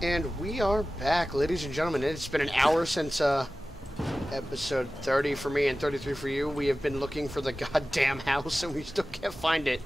And we are back, ladies and gentlemen. It's been an hour since uh, episode 30 for me and 33 for you. We have been looking for the goddamn house and we still can't find it.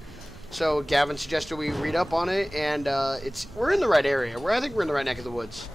So Gavin suggested we read up on it, and uh, it's we're in the right area. We're, I think we're in the right neck of the woods.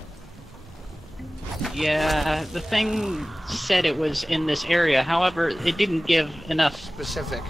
Yeah, the thing said it was in this area. However, it didn't give enough Specific.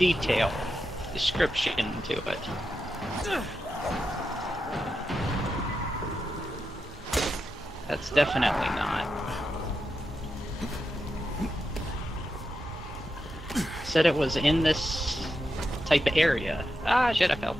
detail, description to it. That's definitely not. Said it was in this type of area. Ah, shit, I fell.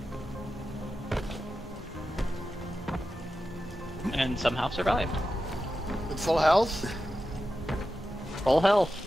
And somehow survived. With full health. Full health.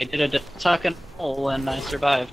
I did a tuck and roll and I survived.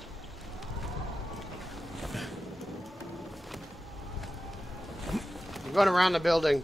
I'm going around the building.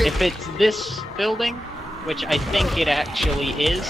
If it's this building, which I think it actually is,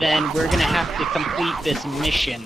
then we're gonna have to complete this mission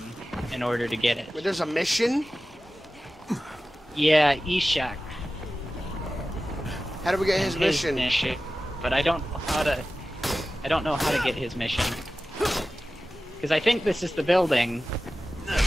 in order to get it. Wait, there's a mission. Yeah, Ishak. How do we get his and mission? mission. But I don't know how to. I don't know how to get his mission. Because I think this is the building. Right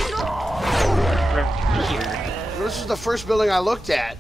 here. This is the first building I looked at.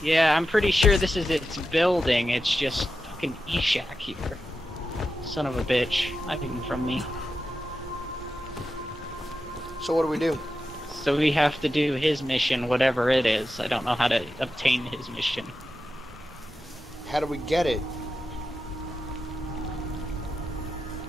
Yeah, I'm pretty sure this is its building. It's just fucking Ishak here. Son of a bitch, hiding from me. So what do we do? So we have to do his mission, whatever it is. I don't know how to obtain his mission. How do we get it?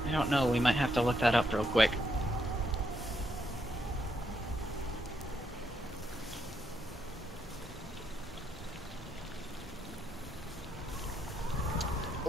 I don't know. We might have to look that up real quick.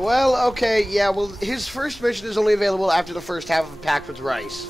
Well, okay, yeah, well, his first mission is only available after the first half of Pact with Rais.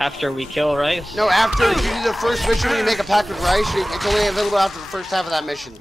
After we kill Rais? No, after you do the first mission when you make a Pact with Rais, it's only available after the first half of that mission.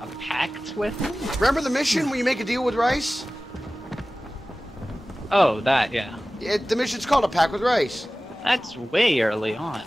A pact with? Remember the mission when you make a deal with Rais? Oh, that, yeah. It, the mission's called a Pact with Rais. That's way early on.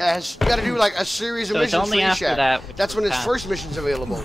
Has, you gotta do like a series of So missions only for after Ishak. that That's when his passed. first mission's available.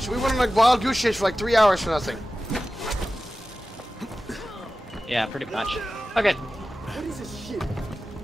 So we went on like wild goose chase for like three hours for nothing. Yeah, pretty much. Okay. What is this shit?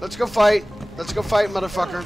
Let's go fight. Let's go fight, motherfucker.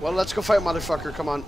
Well, let's go fight, motherfucker. Come on.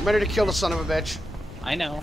I'm ready to kill the son of a bitch. I know.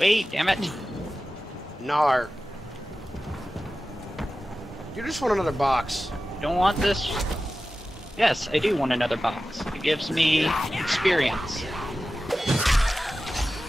Wait, damn it. Nar. You just want another box. Don't want this? Yes, I do want another box. It gives me experience.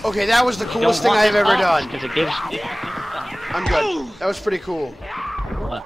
Okay, that was the coolest thing I've ever done. Because it gives me... I'm good. That was pretty cool. What?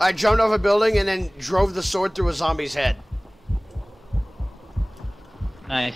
I jumped off a building and then drove the sword through a zombie's head. Nice.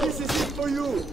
This is it for you.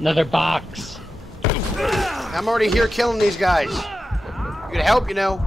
Another box. I'm already here killing these guys. You gonna help, you know?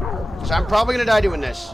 So I'm probably gonna die doing this.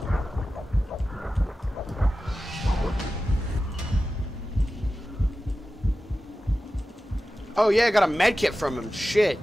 Oh yeah, I got a med kit from him. Shit.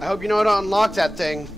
I hope you know how to unlock that thing.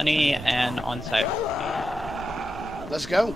Money and on-site. Let's go.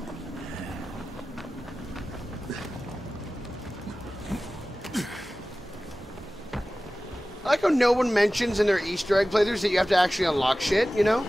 I like how no one mentions in their Easter egg playthroughs that you have to actually unlock shit, you know?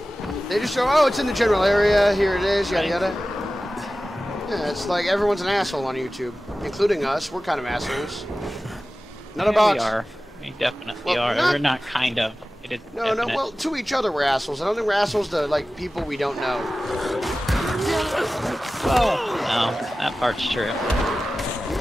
They just go, oh, it's in the general area, here it is, yada yada. Yeah, it's like everyone's an asshole on YouTube, including us. We're kind of assholes. Another Yeah, box. we are. We definitely Well, are. not- We're not kind of. It No, no. Well, to each other we're assholes. I don't think we're assholes to like people we don't know. Oh, no, that part's true.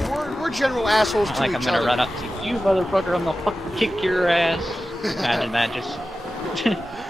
We're, we're general assholes to like each I'm gonna other. run up to you, motherfucker. I'm gonna fucking kick your ass. Imagine that just.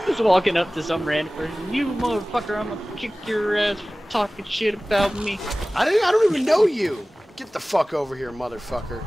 just walking up to some random person. You motherfucker, I'm gonna kick your ass for talking shit about me. I don't. I don't even know you. Get the fuck over here, motherfucker.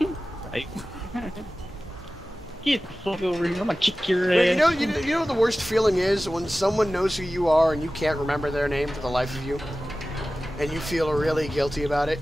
Right? Get the over here. I'm gonna kick your ass. you know, you know, you know what the worst feeling is when someone knows who you are and you can't remember their name for the life of you, and you feel really guilty about it.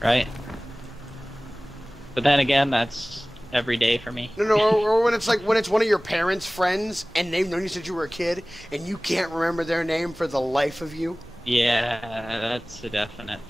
Right? But then again, that's every day for me. No, no, or, or when it's like when it's one of your parents' friends and they've known you since you were a kid and you can't remember their name for the life of you. Yeah, that's a definite.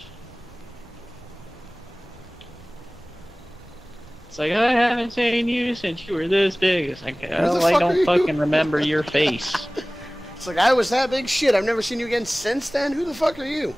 It's like I haven't seen you since you were this big. It's like oh, I fuck are don't fucking remember your face. It's like I was that big shit. I've never seen you again since then. Who the fuck are you?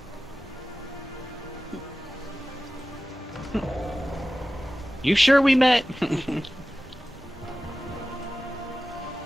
You sure we met?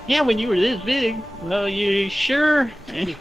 yeah, when you were this big. Well, you sure?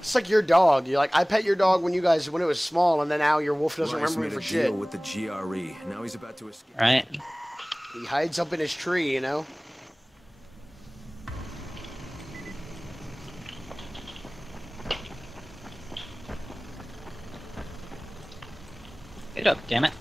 It's like your dog. You're like I pet your dog when you guys when it was small, and then now your wolf doesn't Rais remember me for shit. with the GRE. Now he's about to escape. right? He hides up in his tree, you know. Get up, damn it.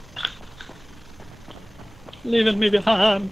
Leaving me behind.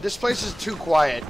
This place is too quiet.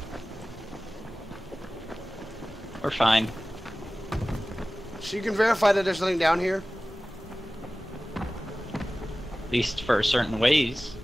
We're fine. So you can verify that there's nothing down here. At least for certain ways.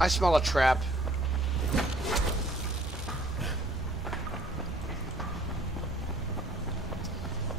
I smell a trap.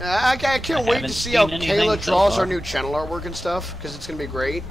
I, I can't I wait to see how Kayla draws far. our new channel artwork and stuff, because it's going to be great.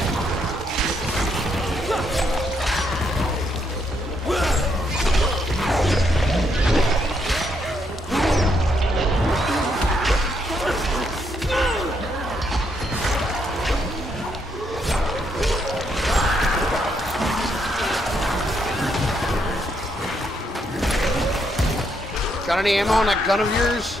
Ammo on that gun of yours?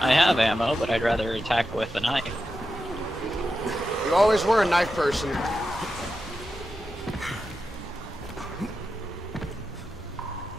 I have ammo, but I'd rather attack with a knife. You always were a knife person.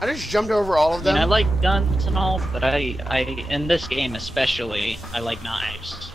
I just jumped over all of I them. mean, I like guns and all, but I, I, in this game especially, I like knives.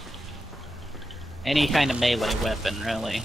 Any kind of melee weapon, really.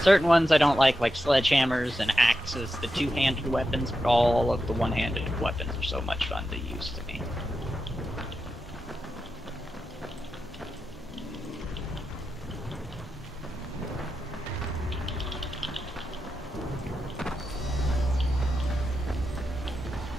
Certain ones I don't like, like sledgehammers and axes, the two-handed weapons, but all of the one-handed weapons are so much fun to use to me.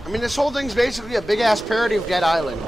I mean, this whole thing's basically a big ass parody of Dead Island.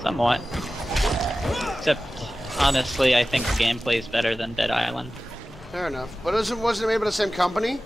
Somewhat. Except, honestly, I think the gameplay is better than Dead Island. Fair enough. But isn't, wasn't it made by the same company?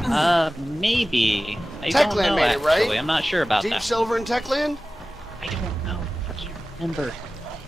Uh, maybe. I Techland don't know, made it, right? actually. I'm not sure about Deep that. Silver and Techland? I don't know. I can't remember.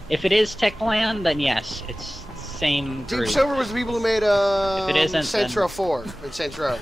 If it is Techland, then yes, it's same Deep group. Silver was the people who made uh, If it isn't, Saints then- Row 4 and Saints Row.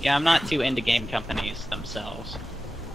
Yeah, I'm not too into game companies themselves.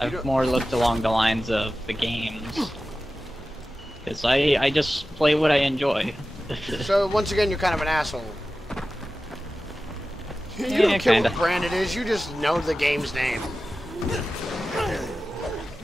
I've more looked along the lines of the games. Because I, I just play what I enjoy. So once again, you're kind of an asshole. You Yeah, don't care kinda. what brand it is. You just know the game's name.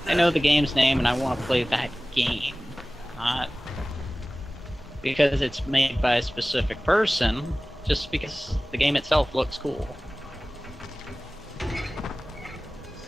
I know the game's name and I want to play that game. Not because it's made by a specific person, just because the game itself looks cool.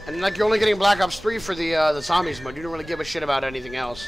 And like you're only getting Black Ops 3 for the uh, the zombies mode. You don't really give a shit about anything else.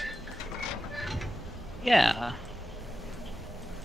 Yeah,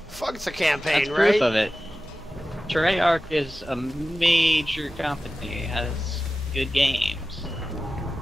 Fuck the campaign, that's right? proof of it. Treyarch is a major company, has good games.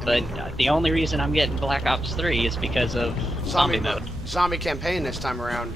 But uh, the only reason I'm getting Black Ops 3 is because of zombie, mode. Zombie campaign this time around.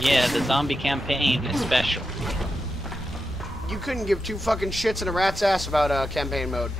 Yeah, the zombie campaign is special. You couldn't give two fucking shits in a rat's ass about uh, campaign mode.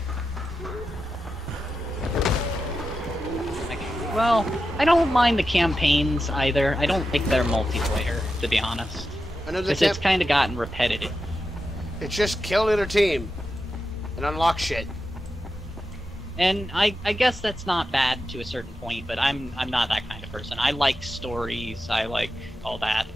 Well, I don't mind the campaigns either. I don't think they're multiplayer, to be honest. I know the Because it's kind of gotten repetitive. it's just kill the other team and unlock shit. And I, I guess that's not bad to a certain point, but I'm I'm not that kind of person. I like stories. I like all that.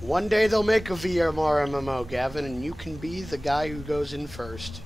One day they'll make a VR MMO, Gavin, and you can be the guy who goes in first.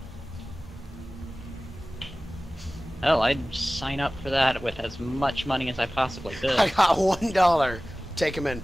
Hell, I'd sign up for that with as much money as I possibly could. I got one dollar. Take him in.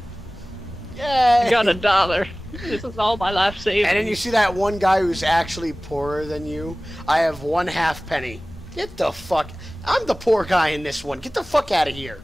Yay! I got a dollar. This is all my life savings. And then you see that one guy who's actually poorer than you. I have one half penny. Get the fuck. I'm the poor guy in this one. Get the fuck out of here.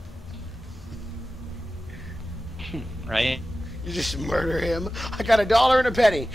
right? You just murder him. I got a dollar and a penny.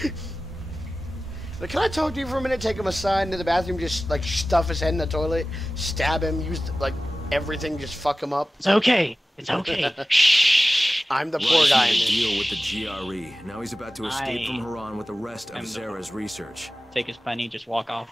Like, can I talk to you for a minute? Take him aside into the bathroom, just like stuff his head in the toilet, stab him, use like everything, just fuck him up. It's okay. It's okay. Shh. I'm the poor guy in made a this. deal with the GRE. Now he's about to escape I from Harran with the rest am of the- Zere's research. Take his penny, just walk off.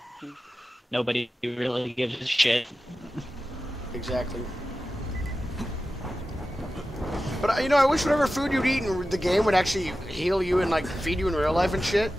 Nobody really gives a shit. Exactly. But uh, you know, I wish whatever food you'd eat in the game would actually heal you and like feed you in real life and shit.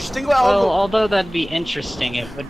Cause think about Well, all although that'd be interesting, it would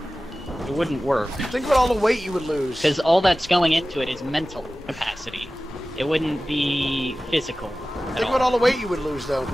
it wouldn't work think about all the weight you would lose. because all that's going into it is mental capacity. It wouldn't be physical. Think all. about all the weight you would lose though.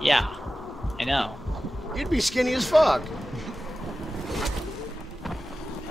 Yeah, I know. You'd be skinny as fuck.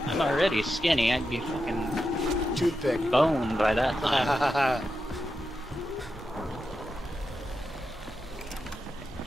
I'm already skinny. I'd be fucking Toothpick. boned by that time.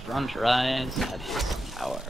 Front rise at his tower.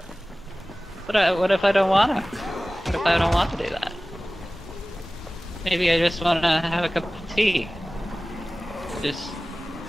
But I, what if I don't wanna? What if I don't want to do that? Maybe I just wanna have a cup of tea. Just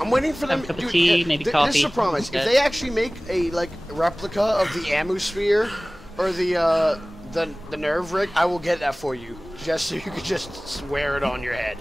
I'm waiting for them. Have a cup of tea, yeah, maybe th- This is a promise. If they actually make a like replica of the Amusphere or the uh, the the nerve rig, I will get that for you, just so you can just wear it on your head.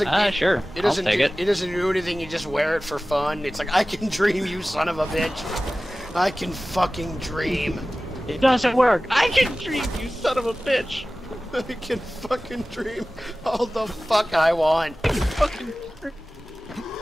it's like ah, it, sure. it I'll doesn't take do, it. doesn't do anything. You just wear it for fun. It's like I can dream, you son of a bitch. I can fucking dream. It doesn't work. I can dream, you son of a bitch. I can fucking dream all the fuck I want. Fucking.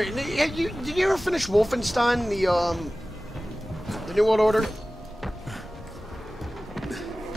Yeah, you, did you ever finish Wolfenstein, the um, the New World Order?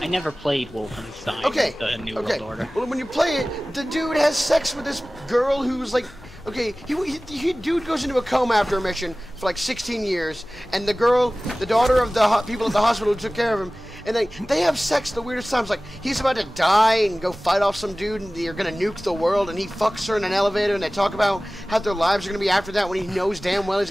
I never played Wolfenstein. Okay, The New okay. World Order. Well, when you play it, the dude has sex with this girl who's like, okay, he, he, he dude goes into a coma after a mission for like 16 years, and the girl, the daughter of the people at the hospital who took care of him, and they they have sex the weirdest times. Like he's about to die and go fight off some dude, and they're gonna nuke the world, and he fucks her in an elevator, and they talk about how their lives are gonna be after that when he knows damn well he's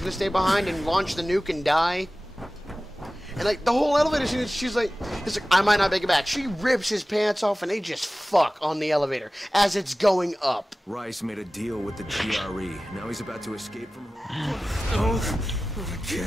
gonna stay behind and launch the nuke and die. And like the whole elevator scene, she's like, he's like, I might not make it back. She rips his pants off and they just fuck on the elevator as it's going up. Rais made a deal with the GRE. Now he's about to escape from Harran.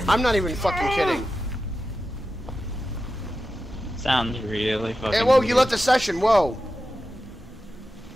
I'm not even fucking kidding. Sounds really fucking. Hey, whoa, you left the session. Whoa.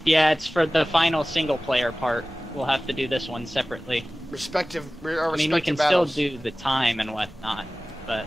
Yeah, it's for the final single player part. We'll have to do this one separately. Respective, our I mean, we can battles. still do the time and whatnot, but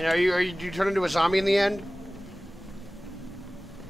And are you, are you, do you turn into a zombie in the end?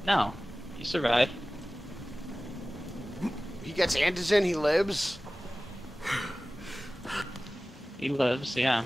no, you survive. He gets antigen, he lives. He lives, yeah.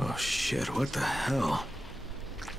Oh shit, what the hell?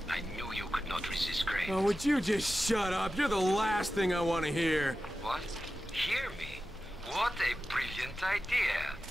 I knew you could not resist Gray. Oh, would you just shut up? You're the last thing I want to hear. What? Hear me? What a brilliant idea.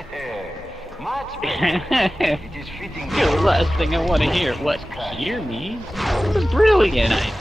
Much better. It is fitting. the last thing I want to hear. What? Hear me? It's a brilliant idea.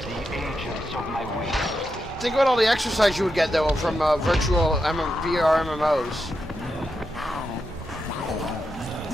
The agents of my will. Think about all the exercise you would get though from uh, virtual M- VR MMOs.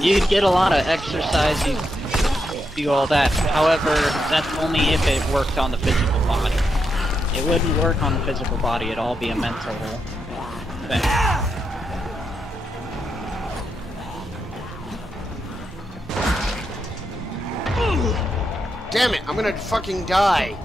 You'd get a lot of exercise, you do all that. However, that's only if it worked on the physical body. It wouldn't work on the physical body, it'd all be a mental thing. Damn it! I'm gonna fucking die.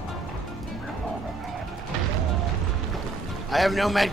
I have no med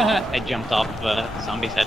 I jumped off of a zombie's head.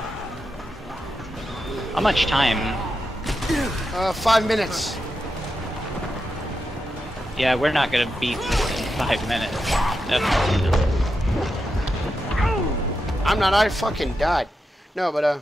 How much time? Uh, five minutes. Yeah, we're not gonna beat this in five minutes. Definitely not. I'm not. I fucking died. No, but uh,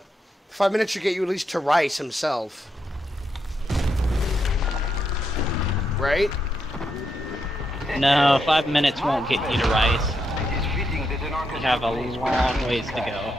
five minutes should get you at least to Rais himself. Right? No, five minutes won't get you to Rais. We have a long ways to go.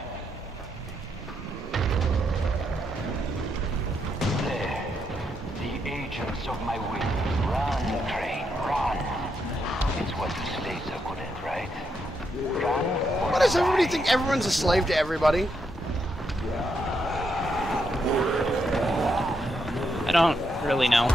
There. The agents of my will. Run, train, run. It's what the slaves are good at, right. Run Why does everybody think everyone's a slave to everybody? I don't really know.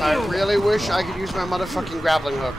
I really wish I could use my motherfucking grappling hook.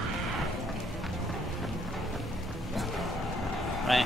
Right?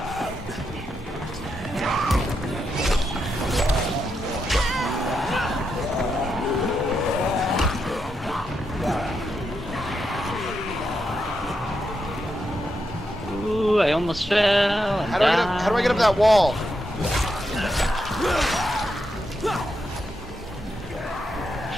Ooh, I almost fell. How do I get up? How do I get up that wall?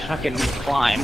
Fucking climb.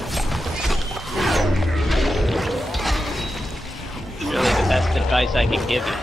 The best advice I can give you.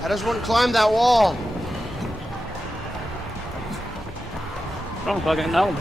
How does one climb that wall? I don't fucking know.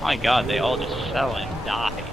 My god, they all just fell and died.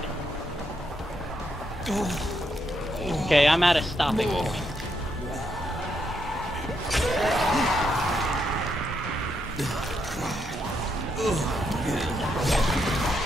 Okay, I'm at a stopping point.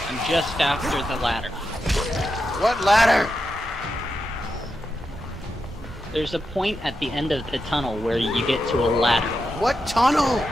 I'm just after the ladder. What ladder? There's a point at the end of the tunnel where you get to a ladder. What tunnel?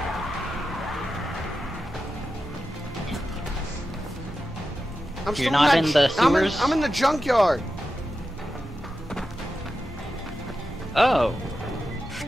I'm still not that in the j- I'm in, sewers? I'm in the junkyard. Oh,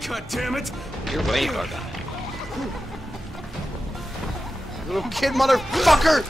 God damn it! You're way far behind. Little kid motherfucker!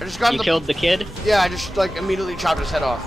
I just got You the. killed the kid? Yeah, I just like immediately chopped his head off.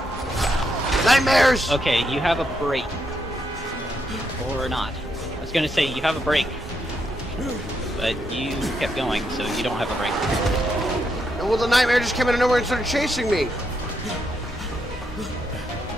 Nightmares! Okay, you have a break. Or not. I was gonna say you have a break. But you kept going, so you don't have a break. And well, the nightmare just came out of nowhere and started chasing me.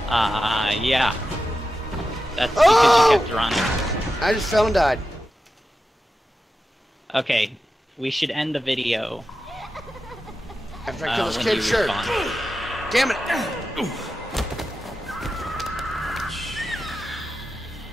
Ah, uh, yeah. That's because Oh! you kept running. I just fell and died. Okay, we should end the video After I kill uh, this kid, sure. Damn it!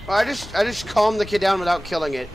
Well, I just I just calmed the kid down without killing it.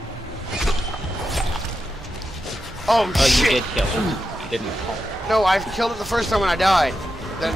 Oh, Oh, you shit! did kill it. You didn't. No, I killed it the first time when I died. Then,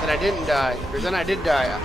then I didn't die. Or then I did die.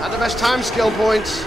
Not the best time skill points.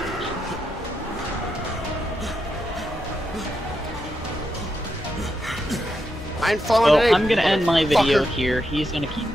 I ain't falling Well, today. I'm gonna end my video here. He's gonna keep.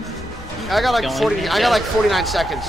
I got like 40. I got like 49 seconds.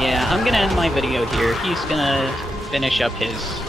Yeah, I'm gonna end my video here. He's gonna finish up his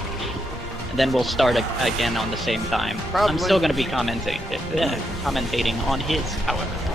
and then we'll start again on the same time. I'm still going to be commenting, commentating on his, however.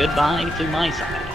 Goodbye to my side.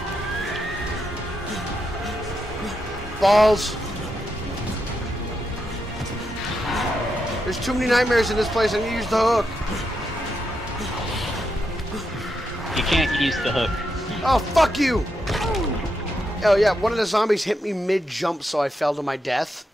Balls. There's too many nightmares in this place. I need to use the hook. You can't use the hook. Oh, fuck you! Oh, yeah, one of the zombies hit me mid jump, so I fell to my death.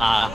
Uh,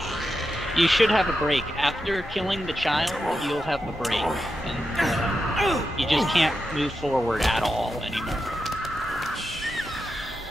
you should have a break. After killing the child, you'll have a break. And uh, you just can't move forward at all anymore.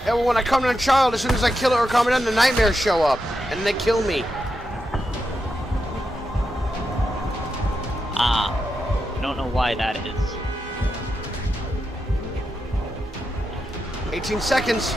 Yeah, well, when I come down child, as soon as I kill it or come down, the nightmares show up, and they kill me. Ah, I don't know why that is. 18 seconds.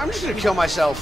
I'm just gonna kill myself.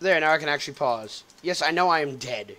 There, now I can actually pause. Yes, I know I am dead.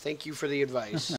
Thank you for the advice.